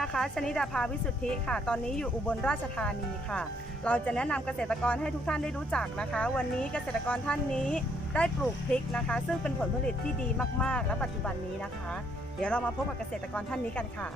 นะคะ ชนิดาภาวิสุทธิค่ะ ตอนนี้อยู่อุบลราชธานีค่ะ เราจะแนะนำเกษตรกรให้ทุกท่านได้รู้จักนะคะ วันนี้เกษตรกรท่านนี้ได้ปลูกพริกนะคะ ซึ่งเป็นผลผลิตที่ดีมากๆ และปัจจุบันนี้นะคะ เดี๋ยวเรามาพบกับเกษตรกรท่านนี้กันค่ะ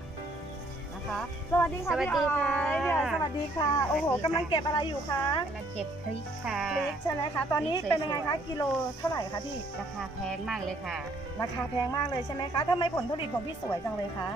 นะคะ สวัสดีค่ะสวัสดีพี่อ๋ค่ะอยพี่อ๋อยสวัสดีค่ะ โอ้โหสวัสดีค่ะกำลังเก็บอะไรอยู่คะกำลังเก็บพริกค่ะพริกใช่ไหมคะตอนนี้พริกสวยๆเป็นยังไงคะกิโลเท่าไหร่คะพี่ราคาแพงมากเลยค่ะ ราคาแพงมากเลยใช่ไหมคะทำไมผลผลิตของพี่สวยจังเลยคะ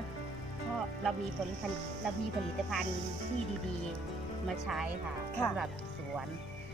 เพราะเรามีผลผลิตเรามีผลิตภัณฑ์ที่ดีๆ มาใช้ค่ะค่ะ สำหรับสวน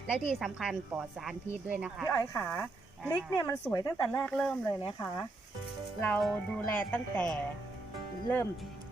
และที่สำคัญปลอดสารพิษด้วยนะคะพี่อ๋อยขาพริกเนี่ยมันสวยตั้งแต่แรกเริ่มเลยไหมคะ เราดูแลตั้งแต่เริ่ม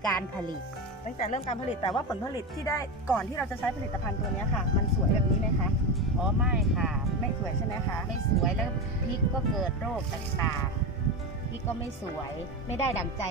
การผลิต ตั้งแต่เริ่มการผลิตแต่ว่าผลผลิตที่ได้ก่อนที่เราจะใช้ผลิตภัณฑ์ตัวเนี้ยค่ะ มันสวยแบบนี้ไหมคะอ๋อไม่ค่ะ ไม่สวยใช่ไหมคะไม่สวยแล้วพริกก็เกิดโรคต่างๆพริกก็ไม่สวยไม่ได้ดังใจ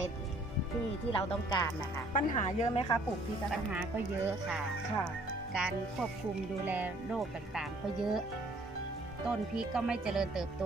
ที่ที่เราต้องการนะคะปัญหาเยอะไหมคะปลูกพริกอะปัญหาก็เยอะค่ะ ค่ะ การควบคุมดูแลโรคต่างๆ ก็เยอะ ต้นพริกก็ไม่เจริญเติบโต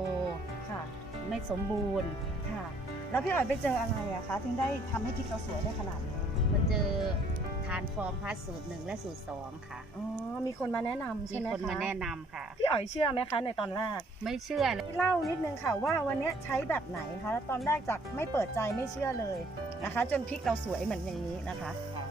ค่ะ ไม่สมบูรณ์ ค่ะ แล้วพี่อ๋อยไปเจออะไรอะคะถึงได้ทำให้พริกเราสวยได้ขนาดนี้ มาเจอทานฟอร์มพลัสสูตรหนึ่งและสูตรสองค่ะ อ๋อ มีคนมาแนะนำมีใช่ไหมคะคนมาแนะนำค่ะ พี่อ๋อยเชื่อไหมคะในตอนแรกไม่เชื่อเลยเล่านิดนึงค่ะว่าวันเนี้ยใช้แบบไหนคะแล้วตอนแรกจากไม่เปิดใจไม่เชื่อเลยนะคะ จนพริกเราสวยเหมือนอย่างนี้นะคะ ค่ะ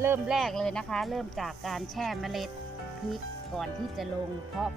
เริ่มแรกเลยนะคะ เริ่มจากการแช่เมล็ดพริกก่อนที่จะลงเพาะ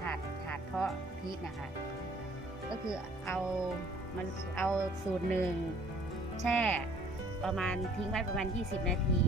ถาดถาดเพาะพริกนะคะ ก็คือเอามันเอาสูตรหนึ่งแช่ประมาณทิ้งไว้ประมาณ 20 นาที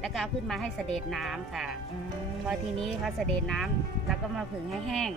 แล้วก็เอาขึ้นมาให้เสด็จน้ำค่ะ พอทีนี้พอเสด็จน้ำแล้วก็มาผึ่งให้แห้ง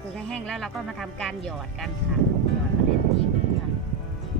ผึ่งให้แห้งแล้วเราก็มาทำการหยอดกันค่ะหยอดเมล็ดพริกค่ะ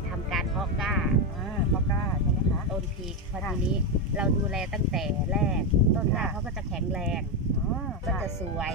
ทำการเพาะกล้า อ่าพอกล้าใช่ไหมคะ ต้นพริกพอค่ะทีนี้เราดูแลตั้งแต่แรก ต้นกล้าค่ะ เขาก็จะแข็งแรง อ๋อก็จะสวย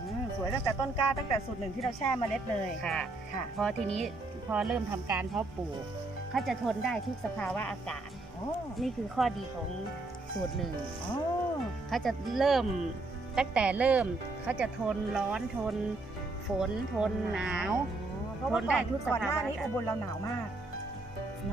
อืมสวยตั้งแต่ต้นกล้าตั้งแต่สูตรหนึ่งที่เราแช่เมล็ดเลยค่ะ ค่ะ พอทีนี้พอเริ่มทำการเพาะปลูกเขาจะทนได้ทุกสภาวะอากาศโอ้ นี่คือข้อดีของสูตรหนึ่งโอ้เขาจะเริ่มตั้งแต่เริ่มเขาจะทนร้อนทนฝนทนหนาวเพราะว่าทนได้ทุกสก่อนหภาวะน้านี้อุบลเราหนาวมาก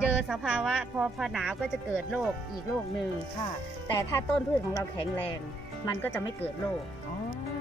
เจอสภาวะ พอพอหนาวก็จะเกิดโรคอีกโรคหนึ่งค่ะ แต่ถ้าต้นพืชของเราแข็งแรง มันก็จะไม่เกิดโรคอ๋อ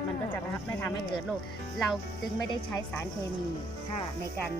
มันก็จะโอเคไม่ทำให้เกิดโรคเราจึงไม่ได้ใช้สารเคมีค่ะในการ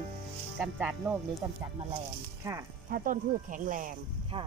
กำจัดโรคหรือกำจัดแมลง ค่ะ ถ้าต้นพืชแข็งแรงค่ะ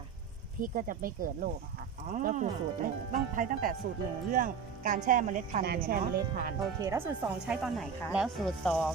พริกก็จะไม่เกิดโรคอะค่ะอ๋อก็คือสูตรหนึ่ง ต้องใช้ตั้งแต่สูตรหนึ่งเรื่องการแช่เมล็ดพันธุ์การเลยแช่เมเนาะล็ดพันธุ์โอเค แล้วสูตรสองใช้ตอนไหนคะ แล้วสูตรสอง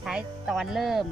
ใช้ตอนเริ่ม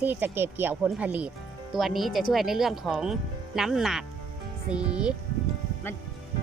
ที่จะเก็บเกี่ยวผลผลิต ตัวนี้จะช่วยในเรื่องของน้ำหนัก สี มัน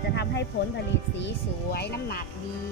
จะทำให้ผลผลิตสีสวยน้ำหนักดี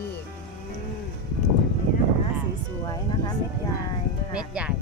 อืมแบบนี้นะคะค่ะสีสวยนะคะสีเม็ดสวยใหญ่เม็ดใหญ่ค่ะ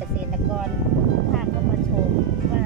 เกษตรกรทุกท่านก็มาชมว่า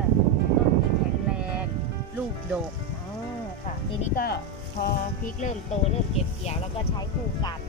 ต้นที่แข็งแรงลูกดกอ๋อค่ะทีนี้ก็พอพริกเริ่มโตเริ่มเก็บเกี่ยว แล้วก็ใช้คู่กัน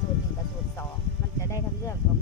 สูตรหนึ่งกับสูตรสองมันจะได้ทั้งเรื่องของ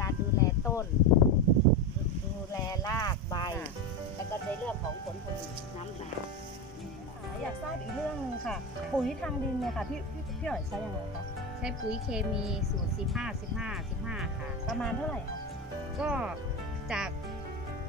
การดูแลต้น ดูแลรากใบ แล้วก็ในเรื่องของผลผลิตน้ำหนักอยากทราบอีกเรื่องหนึงค่ะปุ๋ยทางดินเนี่ยค่ะพี่พี่พี่หอยใช้ยังไงคะใช้ปุ๋ยเคมีสูตร 15 15 15 ค่ะ ประมาณเท่าไหร่คะ ก็จาก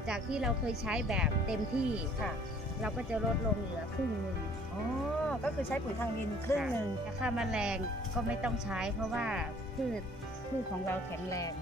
จากที่เราเคยใช้แบบเต็มที่ ค่ะเราก็จะลดลงเหลือครึ่งหนึ่งอ๋อก็คือใช้ปุ๋ยทางดินครึ่งหนึ่งแต่ค่าแมลงก็ไม่ต้องใช้ เพราะว่าพืชพืชของเราแข็งแรง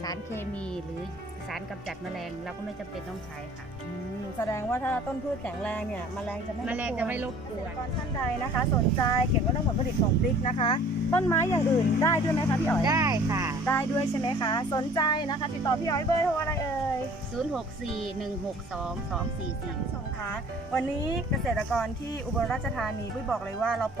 สารเคมีหรือ สารกำจัดแมลงเราก็ไม่จำเป็นต้องใช้ค่ะ อืมแสดงว่าถ้าต้นพืชแข็งแรงเนี่ยแมลงจะไม่แมลงจะไม่รบเกกษวตรนกรท่านใดนะคะ สนใจเกี่ยวกับเรื่องผลผลิตของพริกนะคะ ต้นไม้อย่างอื่นได้ด้วยไหมคะพี่อ๋อยได้ค่ะ ได้ด้วยใช่ไหมคะ สนใจนะคะ ติดต่อพี่อ๋อยเบอร์โทรอะไรเอ่ย 0641622444ท่านผู้ชมคะวันนี้เกษตรกรที่อุบลราชธานีปุ้ยบอกเลยว่าเราป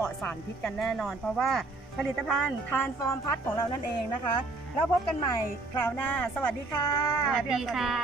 ลอดสารพิษกันแน่นอน เพราะว่าผลิตภัณฑ์ทานฟอร์มพัดของเรานั่นเองนะคะ แล้วพบกันใหม่คราวหน้า สวัสดีค่ะ สวัสดีพี่อ๋อยค่ะ